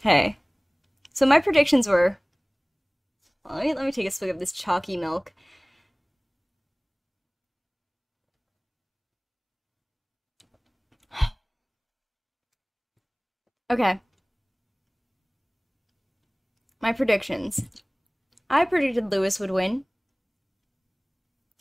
Hey. So my predictions were. Let me, let me take a swig of this chalky milk. Okay. My predictions. I predicted Lewis would win.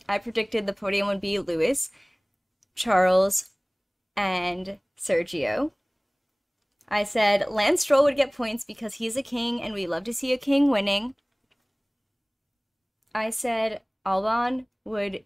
I predicted the podium would be Lewis, Charles, and Sergio. I said Lance Stroll would get points because he's a king and we love to see a king winning. I said Albon would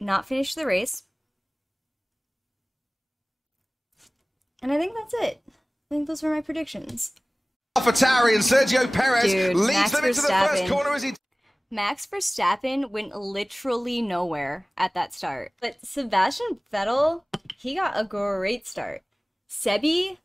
not finish the race. And I think that's it. I think those were my predictions. AlphaTauri and Sergio Perez Dude, leads Max them into the first Verstappen. corner as he Max Verstappen went literally nowhere at that start. But Sebastian Vettel, he got a great start. Sebi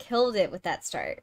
killed it with that start.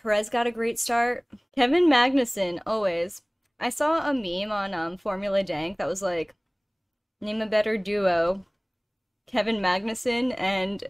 Perez got a great start. Kevin Magnussen, always. I saw a meme on um, Formula Dank that was like, name a better duo. Kevin Magnussen and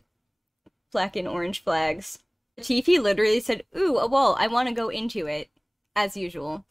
black and orange flags. Latifi literally said, Ooh, a wall. I want to go into it. As usual.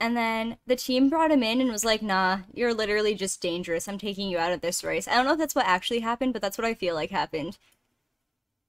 And then the team brought him in and was like, nah, you're literally just dangerous. I'm taking you out of this race. I don't know if that's what actually happened, but that's what I feel like happened.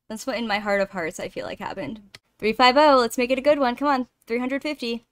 That's what in my heart of hearts I feel like happened. 350, let's make it a good one. Come on, 350.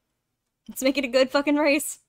Let's make it a good fucking race.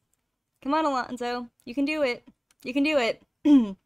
Come on, Alonso. You can do it. You can do it.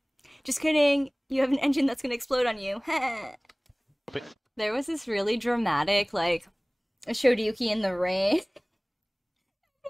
just kidding. You have an engine that's gonna explode on you. there was this really dramatic, like, a Shoryuki in the rain.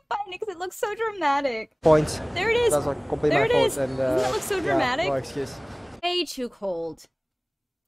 find it because it looks so dramatic. points. There it is. That's like completely There my it fault. is. And, uh, Doesn't that look so yeah, dramatic? no excuse. Way too cold.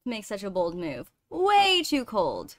Make such a bold move. Way too cold.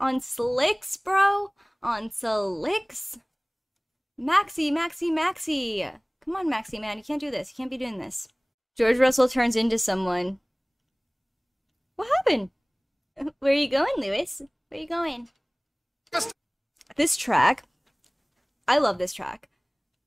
On slicks, bro. On slicks. Maxi, Maxi, Maxi. Come on, Maxi, man. You can't do this. You can't be doing this. George Russell turns into someone. What happened? Where are you going, Lewis? Where are you going? This track, I love this track.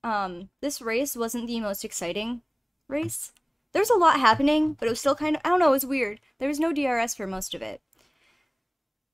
Um, this race wasn't the most exciting race. There was a lot happening, but it was still kind of, I don't know, it was weird. There was no DRS for most of it.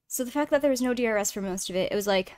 So the fact that there was no DRS for most of it, it was like,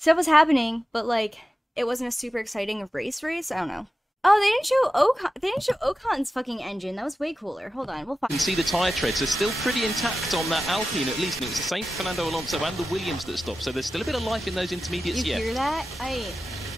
stuff was happening, but like, it wasn't a super exciting race race. I don't know. Oh, they didn't show Ocon. They didn't show Ocon's fucking engine. That was way cooler. Hold on, we'll You find. can see the tyre treads are still pretty intact on that Alpine at least, and it was the same for Fernando Alonso and the Williams that stopped, so there's still a bit of life in those intermediates You yet. hear that? I.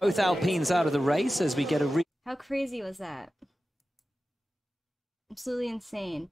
Both Alpines out of the race as we get a re- How crazy was that? Absolutely insane.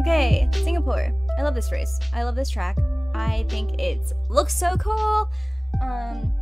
Okay, Singapore. I love this race. I love this track. I think it looks so cool. Um,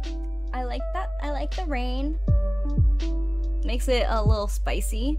I like that. I like the rain. Makes it a little spicy.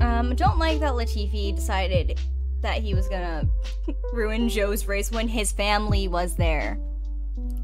Um, don't like that Latifi decided that he was gonna ruin Zhou's race when his family was there.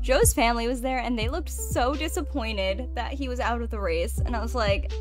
Zhou's family was there and they looked so disappointed that he was out of the race. And I was like,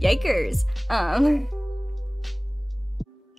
yikers. Um,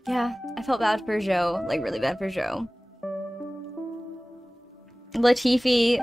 yeah, I felt bad for Zhou, like really bad for Zhou. Latifi.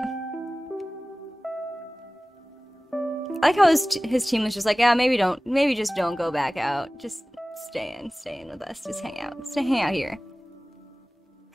I like how his, his team was just like, yeah, maybe don't, maybe just don't go back out. Just stay in, stay in with us. Just hang out. Stay hang out here.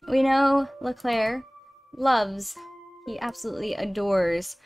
We know Leclerc loves, he absolutely adores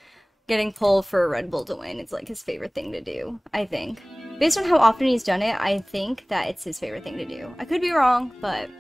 getting pulled for a Red Bull to win. It's like his favorite thing to do, I think. Based on how often he's done it, I think that it's his favorite thing to do. I could be wrong, but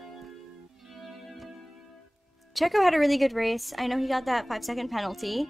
Checo had a really good race. I know he got that five second penalty.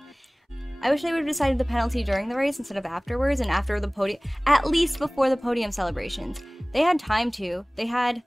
I wish they would have decided the penalty during the race instead of afterwards and after the podium, at least before the podium celebrations. They had time to. They had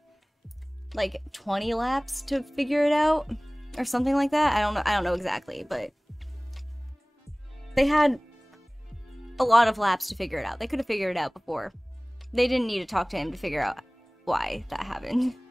like 20 laps to figure it out or something like that. I don't know. I don't know exactly, but they had a lot of laps to figure it out. They could have figured it out before. They didn't need to talk to him to figure out why that happened.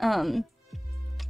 Um,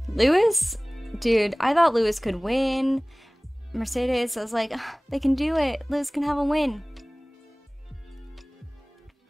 Lewis, dude, I thought Lewis could win. Mercedes, I was like, "Ah, they can do it. Lewis can have a win.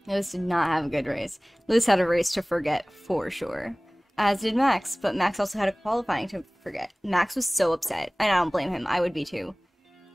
Lewis did not have a good race. Lewis had a race to forget for sure, as did Max. But Max also had a qualifying to forget. Max was so upset, and I don't blame him. I would be too.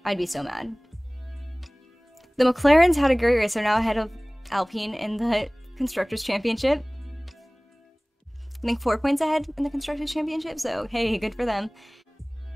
I'd be so mad. The McLarens had a great race. They're now ahead of Alpine in the Constructors Championship. I think four points ahead in the Constructors Championship, so hey, good for them.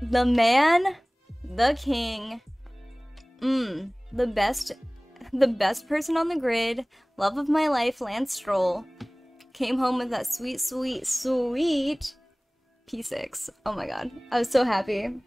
The man, the king, mmm, the best, the best person on the grid, love of my life, Lance Stroll, came home with that sweet, sweet, sweet P6. Oh my god, I was so happy.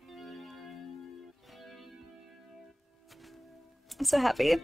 I'm so happy.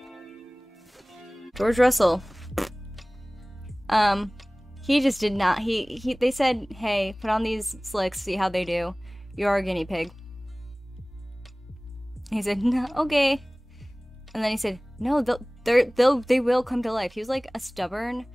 George Russell. Um, he just did not. He he. They said, "Hey, put on these slicks, see how they do. You're a guinea pig." He said, "No, okay." And then he said, "No, they'll they're, they'll they will come to life." He was like a stubborn,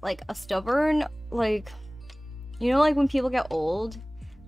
like a stubborn, like you know, like when people get old,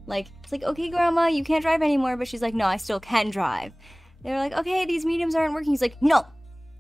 like it's like, "Okay, grandma, you can't drive anymore," but she's like, "No, I still can drive." They're like, "Okay, these mediums aren't working." He's like, "No,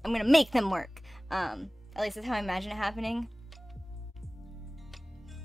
I'm gonna make them work." Um, at least that's how I imagine it happening.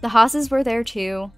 The Haas's were there too.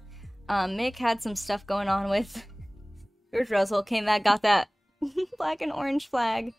Um, Mick had some stuff going on with George Russell. Came back, got that black and orange flag.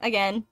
Again.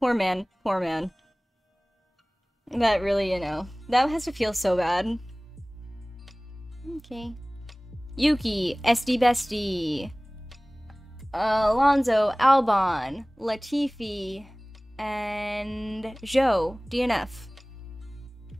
Poor man, poor man. That really, you know, that has to feel so bad. Okay. Yuki, SD Bestie. Alonso, Albon, Latifi, and Zhou, DNF.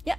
Yep.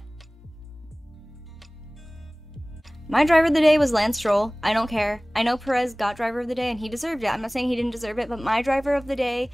My driver of the day was Lance Stroll. I don't care. I know Perez got driver of the day and he deserved it. I'm not saying he didn't deserve it, but my driver of the day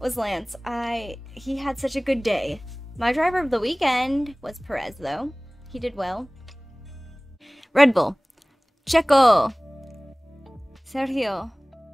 was Lance. I he had such a good day. My driver of the weekend was Perez though. He did well. Red Bull. Checo. Sergio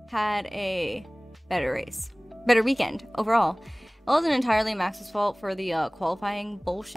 had a better race, better weekend overall. It wasn't entirely Max's fault for the uh, qualifying bullshit,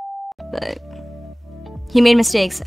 but he made mistakes.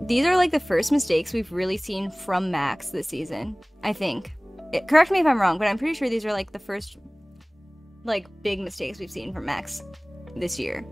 These are like the first mistakes we've really seen from Max this season. I think. It, correct me if I'm wrong, but I'm pretty sure these are like the first like big mistakes we've seen from Max this year.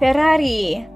Ferrari.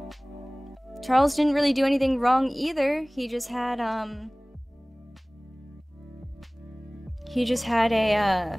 Charles didn't really do anything wrong either. He just had um he just had a uh,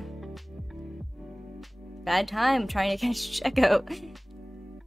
bad time trying to catch Checo.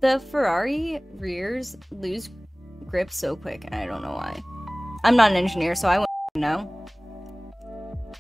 The Ferrari rears lose grip so quick, and I don't know why. I'm not an engineer, so I wouldn't know.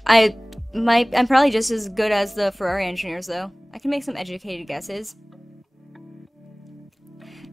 I might. I'm probably just as good as the Ferrari engineers, though. I can make some educated guesses.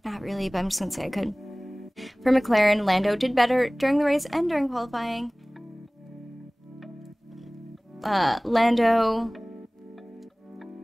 Not really, but I'm just gonna say I could. For McLaren, Lando did better during the race and during qualifying uh, Lando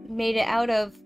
made it out of,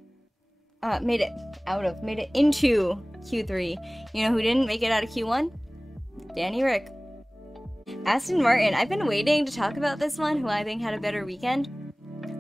uh, made it out of, made it into Q3. You know who didn't make it out of Q1? Danny Ric. Aston Martin, I've been waiting to talk about this one, who I think had a better weekend.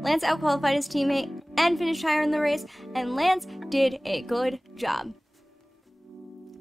Lance outqualified his teammate and finished higher in the race, and Lance did a good job.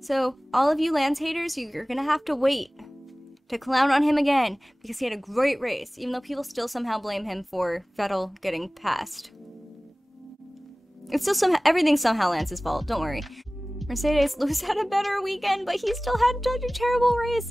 So, all of you Lance haters, you're gonna have to wait to clown on him again because he had a great race, even though people still somehow blame him for Vettel getting passed. It's still somehow everything's somehow Lance's fault. Don't worry. Mercedes Lewis had a better weekend, but he still had such a terrible race.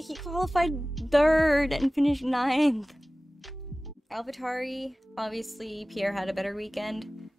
He qualified third and finished ninth. AlphaTauri, obviously Pierre had a better weekend.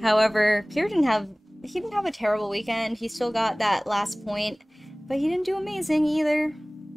However, Pierre didn't have he didn't have a terrible weekend. He still got that last point but he didn't do amazing either.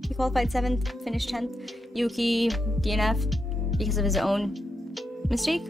He qualified 7th, finished 10th. Yuki, DNF, because of his own mistake.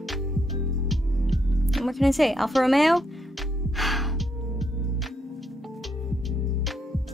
And what can I say? Alfa Romeo?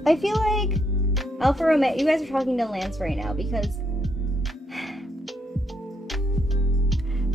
I feel like Alfa Romeo, you guys are talking to Lance right now because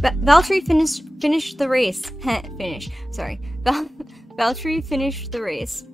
Valtteri finished finished the race. finish. Sorry. Val- Valtteri finished the race.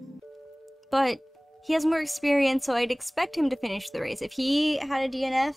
But he has more experience, so I'd expect him to finish the race. If he had a DNF,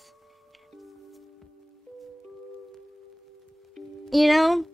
you know?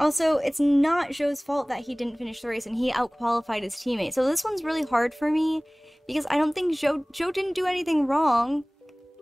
Also, it's not Zhou's fault that he didn't finish the race and he outqualified his teammate. So this one's really hard for me because I don't think Zhou Zhou didn't do anything wrong.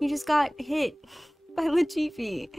He just got hit by Latifi.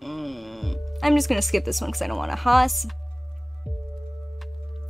Mm. I'm just gonna skip this one because I don't want to Haas.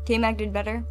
K-Mag did better.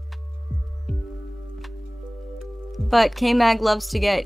But K-Mag loves to get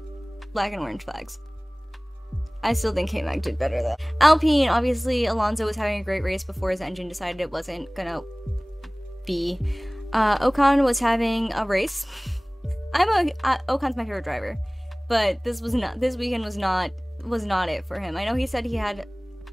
black and orange flags. I still think K-Mag did better though. Alpine, obviously, Alonso was having a great race before his engine decided it wasn't gonna be. Uh, Ocon was having a race. I'm a uh, Ocon's my favorite driver, but this was not this weekend was not was not it for him. I know he said he had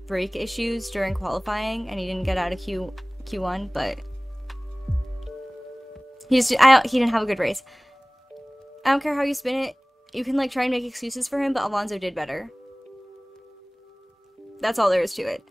brake issues during qualifying and he didn't get out of Q Q1, but he's I don't, he didn't have a good race. I don't care how you spin it. You can like try and make excuses for him, but Alonso did better. That's all there is to it.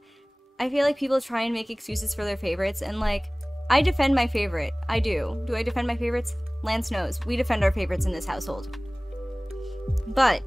I feel like people try and make excuses for their favorites, and like, I defend my favorite. I do. Do I defend my favorites? Lance knows. We defend our favorites in this household. But,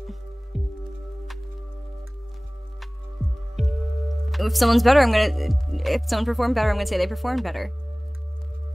if someone's better, I'm gonna. If someone performed better, I'm gonna say they performed better.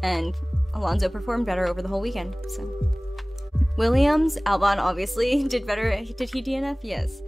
And Alonso performed better over the whole weekend, so. Williams, Albon obviously did better. Did he DNF? Yes.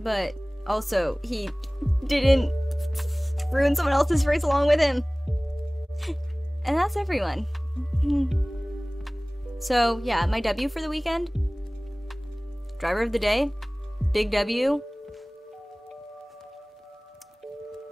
But also, he didn't ruin someone else's race along with him. And that's everyone. So, yeah, my W for the weekend Driver of the Day, Big W,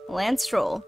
Lance Stroll.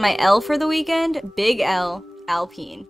My L for the weekend, Big L, Alpine.